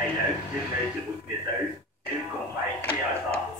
hay là trên đây từ một điện tử chứ không phải khi ở to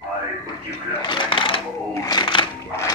ai cô chịu lòng với ông u Mãi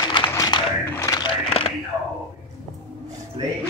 để tay đi thôi Lý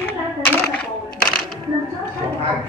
Một hai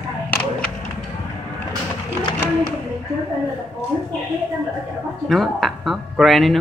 nó bạn nó grand ấy nó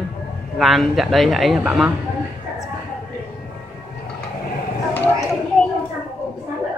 lan dạ đây ấy bạn mau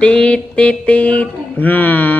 Teet, teet, teet. Hmm.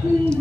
Thank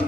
you.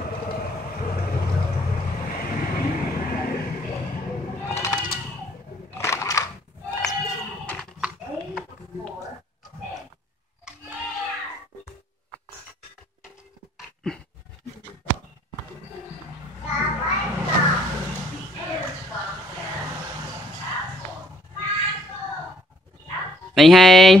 Này hai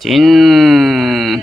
Chín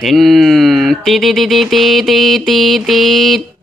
Chín ti ti ti ti ti ti ti ti.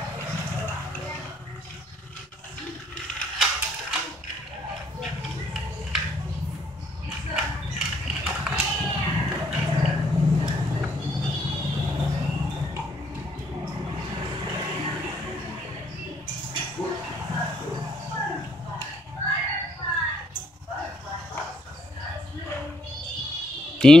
Tin.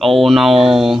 Oh no.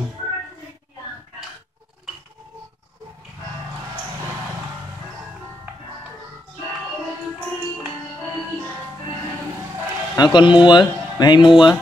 À, con mua mày hay mua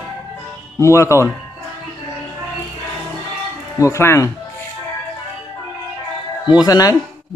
mua còn មួខ្លាំងមួសិនទៅ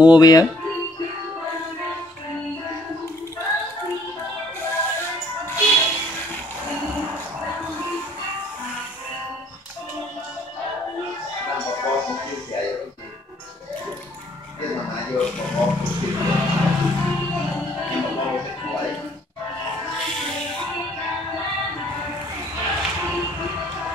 មួវា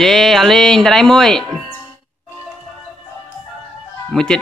Dê, à Linh, ta đây mui Mui chứ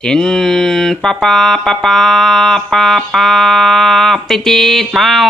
Thiên pa pa pa pa pa pa tít tít bao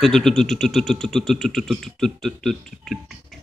tu tu tu tu tu tu tu tu tu tu tu tu tu tu tu tu tu tu